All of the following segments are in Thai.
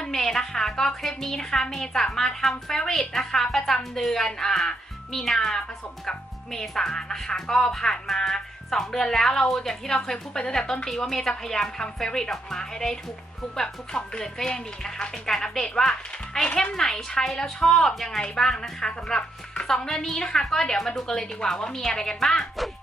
คนเมย์นะคะ ก็คลิปนี้นะคะเมย์จะมาทำเฟร i ิ e นะคะ ประจำเดือนอ่ามีนาผสมกับเมษานะคะ ก็ผ่านมา 2 เดือนแล้วเราอย่างที่เราเคยพูดไปตั้งแต่ต้นปีว่าเมย์จะพยายามทำเฟร i ิ e ออกมาให้ได้ทุกทุกแบบทุก 2 เดือนก็ยังดีนะคะ เป็นการอัปเดตว่าไอเทมไหนใช้แล้วชอบยังไงบ้างนะคะสำหรับ 2 เดือนนี้นะคะ ก็เดี๋ยวมาดูกันเลยดีกว่าว่ามีอะไรกันบ้าง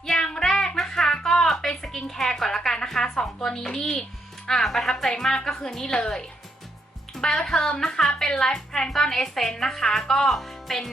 อย่างแรกนะคะก็เป็นสกินแคร์ก่อนละกันนะคะ 2 ตัวนี้นี่อ่าประทับใจมากก็คือนี่เลย Bioterm นะคะ เป็น Life Plankton Essence นะคะ ก็เป็น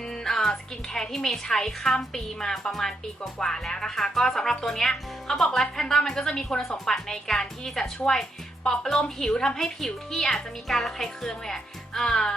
สกินแคร์ที่เมย์ใช้ข้ามปีมาประมาณปีกว่าๆแล้วนะคะ ก็สำหรับตัวเนี้ยเขาบอก Life Plankton มันก็จะมีคุณสมบัติในการที่จะช่วยปลอบประโลมผิวทำให้ผิวที่อาจจะมีการระคายเคืองเนี่ย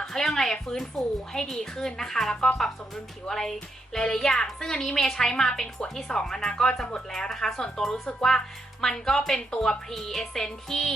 เขาเรียกไงฟื้นฟูให้ดีขึ้นนะคะ แล้วก็ปรับสมดุลผิวอะไรหลายๆอย่าง ซึ่งอันนี้เมย์ใช้มาเป็นขวดที่2แล้วนะก็จะหมดแล้วนะคะ ส่วนตัวรู้สึกว่ามันก็เป็นตัว Pre Essence ที่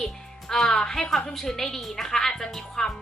ให้ความชุ่มชื้นได้ดีนะคะ อาจจะมีความ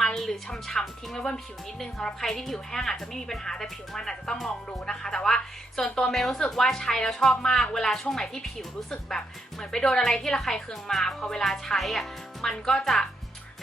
มันๆหรือช่ำๆทิ้งไว้บนผิวนิดนึงสำหรับใครที่ผิวแห้งอาจจะไม่มีปัญหาแต่ผิวมันอาจจะต้องลองดูนะคะ แต่ว่าส่วนตัวเมย์รู้สึกว่าใช้แล้วชอบมาก เวลาช่วงไหนที่ผิวรู้สึกแบบ เหมือนไปโดนอะไรที่ระคายเคืองมา พอเวลาใช้อะมันก็จะ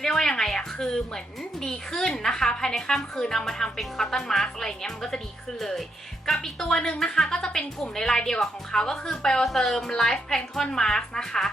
เรียกว่ายังไงอะคือเหมือนดีขึ้นนะคะ ภายในข้ามคืนเอามาทำเป็นคอตตอนมาสอะไรเงี้ยมันก็จะดีขึ้นเลย กับอีกตัวหนึ่งนะคะ ก็จะเป็นกลุ่มในลายเดียวกับของเขาก็คือ Biotherm Life Plankton Mask นะคะ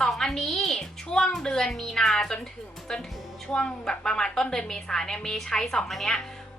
สองอันนี้ช่วงเดือนมีนาจนถึงจนถึงช่วงแบบประมาณต้นเดือนเมษาเนี่ยเมย์ใช้สองอันเนี้ย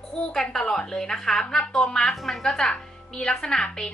คู่กันตลอดเลยนะคะสำหรับตัวมาร์กมันก็จะมีลักษณะเป็น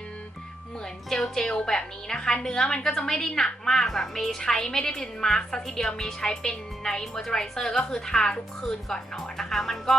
เหมือนเจลเจลแบบนี้นะคะ เนื้อมันก็จะไม่ได้หนักมากแบบเมย์ใช้ไม่ได้เป็นมาร์กซะทีเดียวเมย์ใช้เป็นไนท์มอยเจอไรเซอร์ก็คือทาทุกคืนก่อนนอนนะคะ มันก็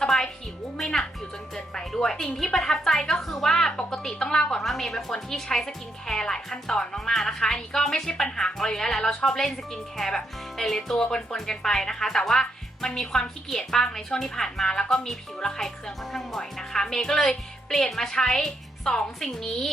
สบายผิวไม่หนักผิวจนเกินไปด้วย สิ่งที่ประทับใจก็คือว่าปกติต้องเล่าก่อนว่าเมย์เป็นคนที่ใช้สกินแคร์หลายขั้นตอนมากๆนะคะอันนี้ก็ไม่ใช่ปัญหาของเราอยู่แล้วแหละเราชอบเล่นสกินแคร์แบบหลายๆตัวปนๆกันไปนะคะ แต่ว่ามันมีความขี้เกียจบ้างในช่วงที่ผ่านมา แล้วก็มีผิวระคายเคืองค่อนข้างบ่อยนะคะ เมย์ก็เลยเปลี่ยนมาใช้ 2 สิ่งนี้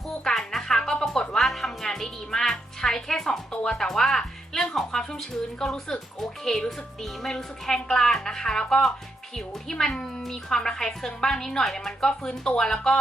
คู่กันนะคะ ก็ปรากฏว่าทำงานได้ดีมากใช้แค่ 2 ตัว แต่ว่าเรื่องของความชุ่มชื้นก็รู้สึกโอเค รู้สึกดี ไม่รู้สึกแห้งกร้านนะคะ แล้วก็ ผิวที่มันมีความระคายเคืองบ้างนิดหน่อยเนี่ยมันก็ฟื้นตัวแล้วก็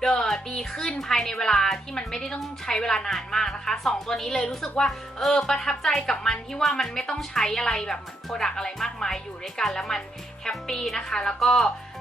เดอดีขึ้นภายในเวลาที่มันไม่ได้ต้องใช้เวลานานมากนะคะสองตัวนี้เลยรู้สึกว่าเออประทับใจกับมันที่ว่ามันไม่ต้องใช้อะไรแบบเหมือนโปรดักอะไรมากมายอยู่ด้วยกัน แล้วมันแฮปปี้นะคะ แล้วก็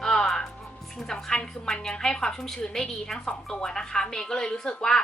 เออสิ่งสำคัญคือมันยังให้ความชุ่มชื้นได้ดีทั้ง 2 ตัวนะคะ เมย์ก็เลยรู้สึกว่า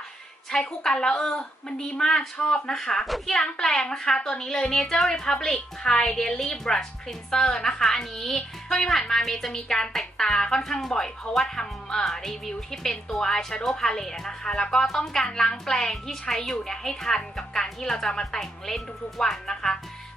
ใช้คู่กันแล้วเออ มันดีมากชอบนะคะ ที่ล้างแปลงนะคะ ตัวนี้เลย Nature Republic Pie Daily Brush Cleanser นะคะ อันนี้ช่วงที่ผ่านมาเมย์จะมีการแต่งตาค่อนข้างบ่อย เพราะว่าทำเอ่อรีวิวที่เป็นตัว Eyeshadow Palette นะคะ แล้วก็ต้องการล้างแปลงที่ใช้อยู่เนี่ยให้ทันกับการที่เราจะมาแต่งเล่นทุกๆวันนะคะ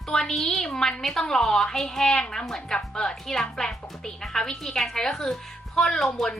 ตัวนี้มันไม่ต้องรอให้แห้งนะ เหมือนกับเออที่ล้างแปลงปกตินะคะ วิธีการใช้ก็คือพ่นลงบน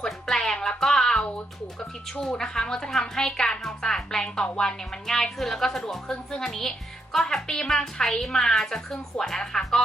ขนแปลงแล้วก็เอาถูกับทิชชู่นะคะ มันจะทำให้การทำสะอาดแปลงต่อวันเนี่ยมันง่ายขึ้นแล้วก็สะดวกขึ้นซึ่งอันนี้ก็แฮปปี้มากใช้มาจะครึ่งขวดแล้วนะคะ ก็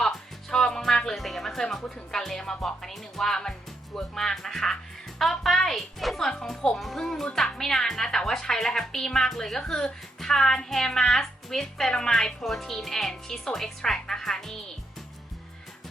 ชอบมากๆเลยแต่ยังไม่เคยมาพูดถึงกันเลยมาบอกกันนิดนึงว่ามันเวิร์กมากนะคะ ต่อไปในส่วนของผมเพิ่งรู้จักไม่นานนะ แต่ว่าใช้แล้วแฮปปี้มากเลยก็คือทาน Hair Mask with Ceramide Protein and Chiso Extract นะคะนี่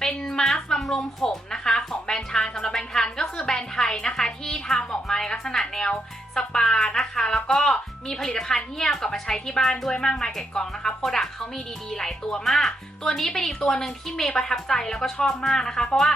เป็นมาสก์บำรุงผมนะคะของแบรนด์ทานสำหรับแบรนด์ทานก็คือแบรนด์ไทยนะคะ ที่ทำออกมาในลักษณะแนวสปานะคะ แล้วก็มีผลิตภัณฑ์ที่เอากลับมาใช้ที่บ้านด้วยมากมายแก่กองนะคะโปรดักเขามีดีๆ หลายตัวมาก ตัวนี้เป็นอีกตัวหนึ่งที่เมย์ประทับใจแล้วก็ชอบมากนะคะ เพราะว่า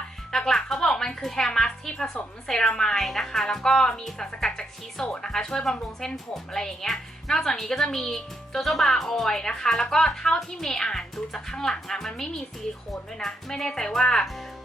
หลักๆเขาบอกมันคือแฮร์มาสที่ผสมเซรามายนะคะ แล้วก็มีสารสกัดจากชีโซนะคะ ช่วยบำรุงเส้นผมอะไรอย่างเงี้ยนอกจากนี้ก็จะมีโจโจบาออยนะคะ แล้วก็เท่าที่เมย์อ่าน ดูจากข้างหลังอะมันไม่มีซิลิโคนด้วยนะ ไม่แน่ใจว่า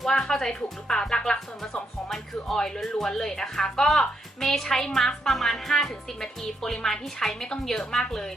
ว่าเข้าใจถูกหรือเปล่า หลักๆ ส่วนผสมของมันคือออยล์ล้วนๆเลยนะคะ ก็เมย์ใช้มาสประมาณ 5-10 นาที ปริมาณที่ใช้ไม่ต้องเยอะมากเลย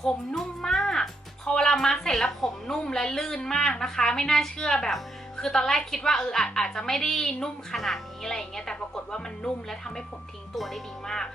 ผมนุ่มมาก พอเวลามาสเสร็จแล้วผมนุ่มและลื่นมากนะคะ ไม่น่าเชื่อแบบคือตอนแรกคิดว่าเอออาจอาจจะไม่ได้นุ่มขนาดนี้อะไรอย่างเงี้ยแต่ปรากฏว่ามันนุ่มและทำให้ผมทิ้งตัวได้ดีมาก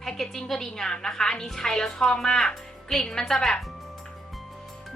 แพคเกจจิ้งก็ดีงามนะคะ อันนี้ใช้แล้วชอบมาก กลิ่นมันจะแบบ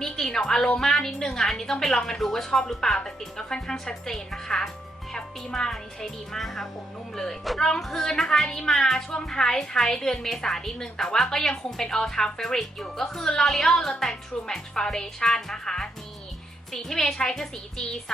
มีกลิ่นออกอโรมานิดนึงอะ อันนี้ต้องไปลองกันดูว่าชอบหรือเปล่า แต่กลิ่นก็ค่อนข้างชัดเจนนะคะแฮปปี้มาก อันนี้ใช้ดีมากนะคะผมนุ่มเลย รองพื้นนะคะนี้มาช่วงท้ายท้ายเดือนเมษายนนิดนึง แต่ว่าก็ยังคงเป็น all time favorite อยู่ก็คือ L'Oreal Le Teint True Match Foundation นะคะนี่สีที่เมย์ใช้คือสี G3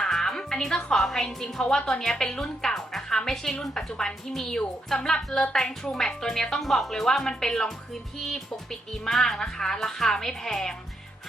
อันนี้ต้องขออภัยจริงๆ เพราะว่าตัวนี้เป็นรุ่นเก่านะคะ ไม่ใช่รุ่นปัจจุบันที่มีอยู่สำหรับ Le Tang True Matte ตัวนี้ต้องบอกเลยว่ามันเป็นรองพื้นที่ปกปิดดีมากนะคะ ราคาไม่แพง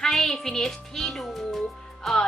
ให้ฟินิชที่ดู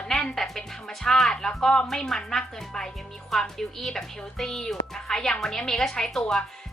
แน่นแต่เป็นธรรมชาติ แล้วก็ไม่มันมากเกินไป ยังมีความดิวอี้แบบเฮลตี้อยู่นะคะ อย่างวันนี้เมย์ก็ใช้ตัว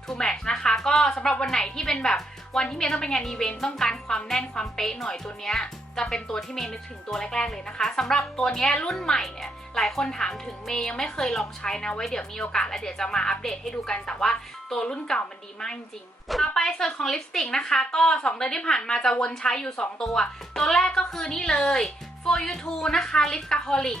to Match นะคะ ก็สำหรับวันไหนที่เป็นแบบวันที่เมย์ต้องไปงานอีเวนต์ต้องการความแน่นความเป๊ะหน่อยตัวเนี้ยจะเป็นตัวที่เมย์นึกถึงตัวแรก ๆเลยนะคะสำหรับตัวเนี้ยรุ่นใหม่เนี่ยหลายคนถามถึงเมย์ยังไม่เคยลองใช้นะไว้เดี๋ยวมีโอกาสแล้วเดี๋ยวจะมาอัปเดตให้ดูกันแต่ว่าตัวรุ่นเก่ามันดีมากจริงๆต่อไปส่วนของลิปสติกนะคะ ก็ 2 เดือนที่ผ่านมาจะวนใช้อยู่ 2 ตัว ตัวแรกก็คือนี่เลย for you t o นะคะ lip g a h o l i c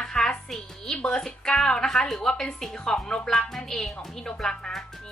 นะคะ สีเบอร์ 19 นะคะ หรือว่าเป็นสีของนบลักนั่นเองของพี่นบลักนะน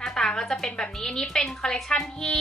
หน้าตาก็จะเป็นแบบนี้ อันนี้เป็นคอลเลกชันที่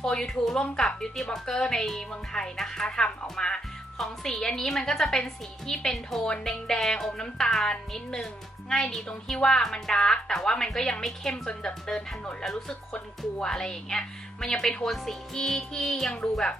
for you t o ร่วมกับ beauty blogger ในเมืองไทยนะคะทำออกมาของสีอันนี้มันก็จะเป็นสีที่เป็นโทนแดงๆอมน้ำตาลนิดนึง ง่ายดีตรงที่ว่ามันดาร์กแต่ว่ามันก็ยังไม่เข้มจนแบบเดินถนนแล้วรู้สึกคนกลัวอะไรอย่างเงี้ย มันยังเป็นโทนสีที่ที่ยังดูแบบ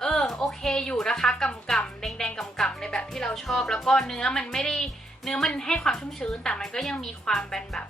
เออโอเคอยู่นะคะกำกำๆแดงๆกำกำๆในแบบที่เราชอบ แล้วก็เนื้อมันไม่ได้เนื้อมันให้ความชุ่มชื้นแต่มันก็ยังมีความเป็นแบบ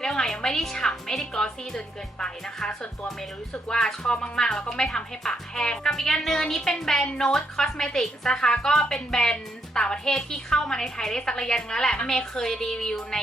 เรียกว่าไงยังไม่ได้ฉ่ำไม่ได้กลอสซี่จนเกินไปนะคะ ส่วนตัวเมย์รู้สึกว่าชอบมากๆ แล้วก็ไม่ทำให้ปากแห้ง กับอีกอันเนื้อนนี้เป็นแบรนด์ Note Cosmetics นะคะ ก็เป็นแบรนด์ต่างประเทศที่เข้ามาในไทยได้สักระยะนึงแล้วแหละ เมย์เคยรีวิวใน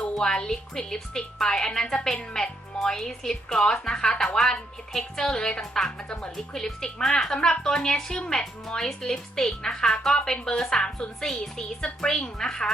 ตัว Liquid Lipstick ไป อันนั้นจะเป็น Matte Moist Lip Gloss นะคะ แต่ว่า texture หรืออะไรต่างๆ มันจะเหมือน Liquid Lipstick มาก สำหรับตัวนี้ชื่อ Matte Moist Lipstick นะคะ ก็เป็นเบอร์ 304 สี Spring นะคะ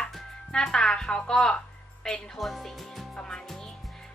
หน้าตาเขาก็ เป็นโทนสีประมาณนี้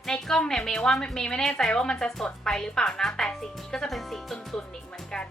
ในกล้องเนี่ยเมย์ว่าเมย์ไม่แน่ใจว่ามันจะสดไปหรือเปล่านะ แต่สีนี้ก็จะเป็นสีตุนๆอีกเหมือนกัน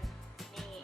นี่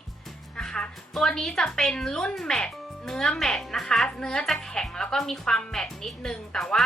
นะคะ ตัวนี้จะเป็นรุ่นแมตต์เนื้อแมตต์นะคะ เนื้อจะแข็งแล้วก็มีความแมตต์นิดนึง แต่ว่า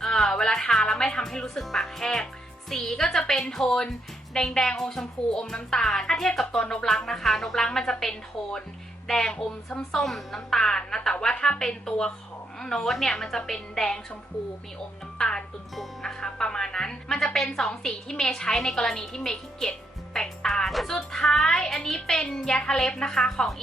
เเวลาทาแล้วไม่ทำให้รู้สึกปากแห้งสีก็จะเป็นโทนแดงแดงๆอมชมพูอมน้ำตาล ถ้าเทียบกับตัวนบลักนะคะ นบลักมันจะเป็นโทนแดงอมส้มๆน้ำตาลนะ แต่ว่าถ้าเป็นตัวของ โน้ตเนี่ยมันจะเป็นแดงชมพูมีอมน้ำตาลตุ่นๆนะคะ ประมาณนั้นมันจะเป็น 2 สีที่เมย์ใช้ในกรณีที่เมย์ขี้เกียจแต่งตา สุดท้ายอันนี้เป็นยาทาเล็บนะคะของ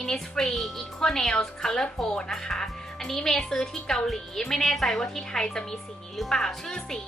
Innisfree Eco Nails Color Pro นะคะ อันนี้เมย์ซื้อที่เกาหลีไม่แน่ใจว่าที่ไทยจะมีสีหรือเปล่าชื่อสี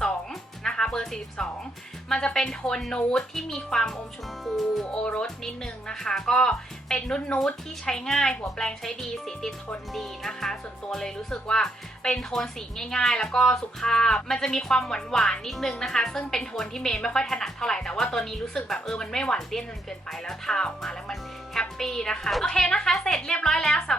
42 นะคะ เบอร์ 42 มันจะเป็นโทนนูดที่มีความอมชมพูโอรสนิดนึงนะคะ ก็เป็นนูดนูดที่ใช้ง่ายหัวแปรงใช้ดีสีติดทนดีนะคะ ส่วนตัวเลยรู้สึกว่าเป็นโทนสีง่าย ๆ แล้วก็สุภาพ มันจะมีความหวานหวานนิดนึงนะคะ ซึ่งเป็นโทนที่เมย์ไม่ค่อยถนัดเท่าไหร่แต่ว่าตัวนี้รู้สึกแบบเออมันไม่หวานเลี่ยนจนเกินไปแล้วทาออกมาแล้วมันแฮปปี้นะคะโอเคนะคะ เสร็จเรียบร้อยแล้วส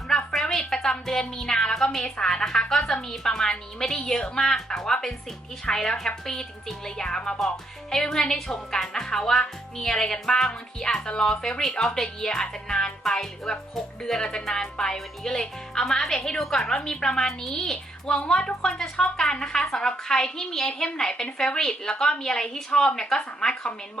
ำหรับ ร v ิ t ประจำเดือนมีนาแล้วก็เมษานะคะ ก็จะมีประมาณนี้ไม่ได้เยอะมาก แต่ว่าเป็นสิ่งที่ใช้แล้วแฮปปี้จริงๆ เลยอยากมาบอก ให้เพื่อนๆได้ชมกันนะคะว่ามีอะไรกันบ้างบางทีอาจจะรอ favorite of the year อาจจะนานไปหรือแบบ 6 เดือนอาจจะนานไปวันนี้ก็เลย เอามาอัปเดตให้ดูก่อนว่ามีประมาณนี้ หวังว่าทุกคนจะชอบกันนะคะสำหรับใครที่มีไอเทมไหนเป็น favorite แล้วก็มีอะไรที่ชอบเนี่ยก็สามารถคอมเมนต์บ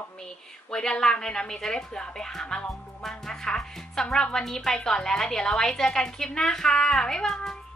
อกเมย์ไว้ด้านล่างได้นะเมย์จะได้เผื่อไปหามาลองดูมั่งนะ นะคะสำหรับวันนี้ไปก่อนแล้วแล้วเดี๋ยวเราไว้เจอกันคลิปหน้าค่ะ บ๊ายบาย